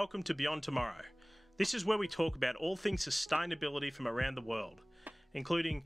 welcome to Beyond Tomorrow. This is where we talk about all things sustainability from around the world, including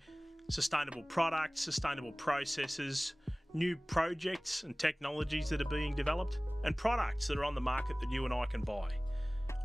sustainable products, sustainable processes, new projects and technologies that are being developed, and products that are on the market that you and I can buy.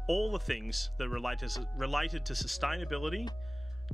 All the things that are related to, related to sustainability,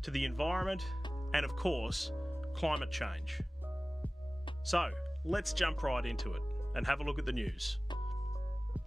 to the environment, and of course, climate change. So, let's jump right into it and have a look at the news.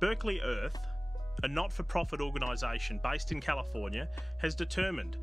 Berkeley Earth, a not for profit organisation based in California, has determined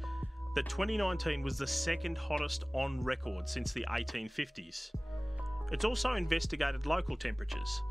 that 2019 was the second hottest on record since the 1850s. It's also investigated local temperatures,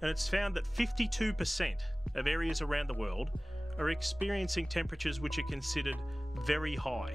and it's found that 52% of areas around the world are experiencing temperatures which are considered very high.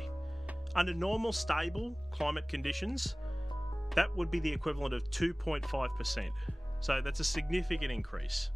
Under normal, stable climate conditions, that would be the equivalent of 2.5%. So that's a significant increase.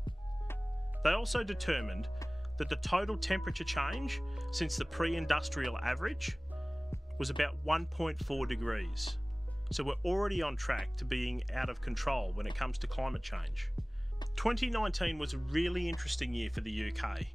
They also determined that the total temperature change since the pre industrial average was about 1.4 degrees. So we're already on track to being out of control when it comes to climate change. 2019 was a really interesting year for the UK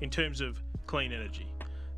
in terms of clean energy.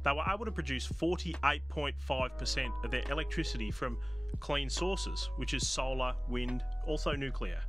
They were able to produce 48.5% of their electricity from clean sources, which is solar, wind, also nuclear.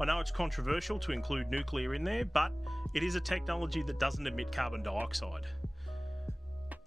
I know it's controversial to include nuclear in there, but it is a technology that doesn't emit carbon dioxide.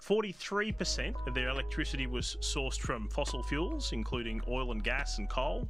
43% of their electricity was sourced from fossil fuels, including oil and gas and coal,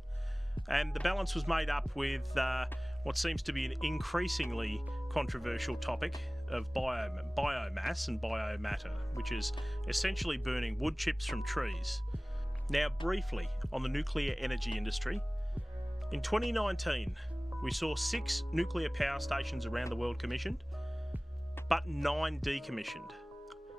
and the balance was made up with uh, what seems to be an increasingly controversial topic of bio, biomass and biomatter, which is essentially burning wood chips from trees. Now, briefly on the nuclear energy industry. In 2019, we saw six nuclear power stations around the world commissioned, but nine decommissioned.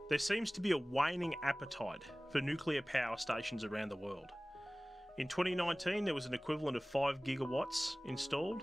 There seems to be a waning appetite for nuclear power stations around the world. In 2019, there was an equivalent of 5 gigawatts installed.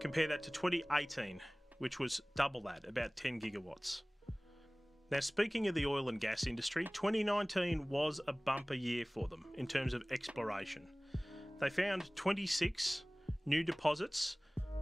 Compare that to 2018, which was double that, about 10 gigawatts. Now, speaking of the oil and gas industry, 2019 was a bumper year for them in terms of exploration. They found 26 new deposits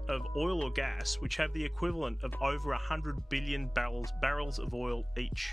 of oil or gas which have the equivalent of over 100 billion barrels, barrels of oil each.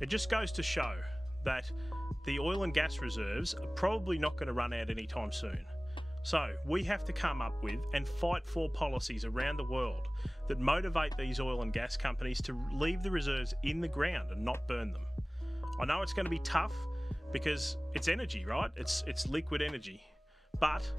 It just goes to show that the oil and gas reserves are probably not going to run out anytime soon. So, we have to come up with and fight for policies around the world that motivate these oil and gas companies to leave the reserves in the ground and not burn them. I know it's going to be tough because it's energy, right? It's it's liquid energy. But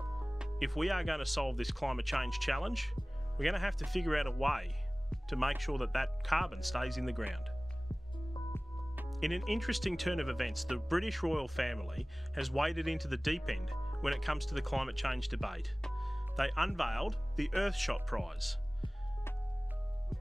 if we are going to solve this climate change challenge, we're going to have to figure out a way to make sure that that carbon stays in the ground. In an interesting turn of events, the British royal family has waded into the deep end when it comes to the climate change debate. They unveiled the Earthshot Prize.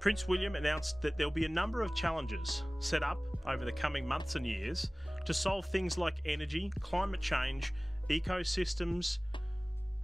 Prince William announced that there'll be a number of challenges set up over the coming months and years to solve things like energy, climate change, ecosystems,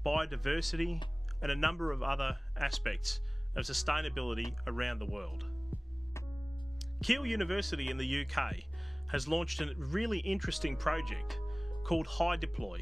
biodiversity, and a number of other aspects of sustainability around the world. Keele University in the UK has launched a really interesting project called HyDeploy.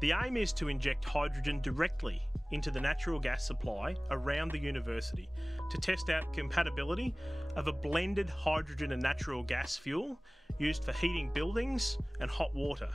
The aim is to inject hydrogen directly into the natural gas supply around the university to test out compatibility of a blended hydrogen and natural gas fuel used for heating buildings and hot water.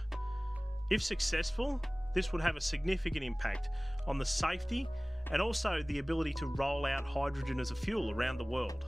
If successful, this would have a significant impact on the safety and also the ability to roll out hydrogen as a fuel around the world.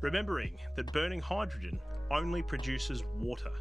Remembering that burning hydrogen only produces water.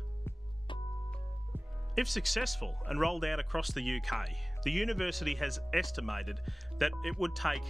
If successful and rolled out across the UK, the university has estimated that it would take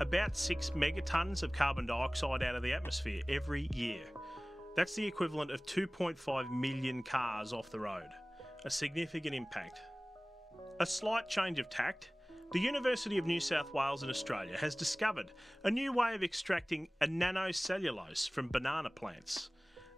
about 6 megatons of carbon dioxide out of the atmosphere every year. That's the equivalent of 2.5 million cars off the road. A significant impact. A slight change of tact the University of New South Wales in Australia has discovered a new way of extracting a nanocellulose from banana plants.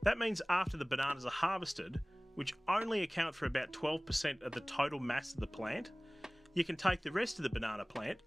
That means after the bananas are harvested, which only account for about 12% of the total mass of the plant, you can take the rest of the banana plant,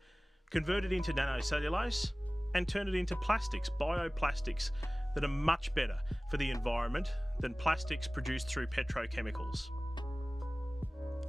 convert it into nanocellulose, and turn it into plastics, bioplastics, that are much better for the environment than plastics produced through petrochemicals.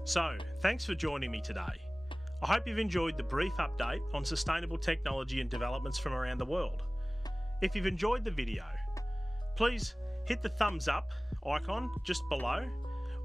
So, thanks for joining me today. I hope you've enjoyed the brief update on sustainable technology and developments from around the world. If you've enjoyed the video, please hit the thumbs up icon just below.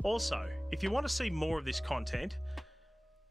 Also, if you want to see more of this content,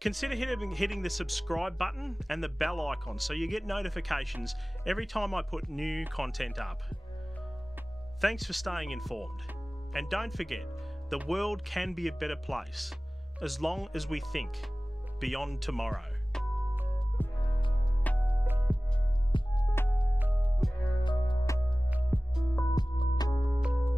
consider hitting, the subscribe button and the bell icon so you get notifications every time I put new content up. Thanks for staying informed. And don't forget, the world can be a better place as long as we think beyond tomorrow.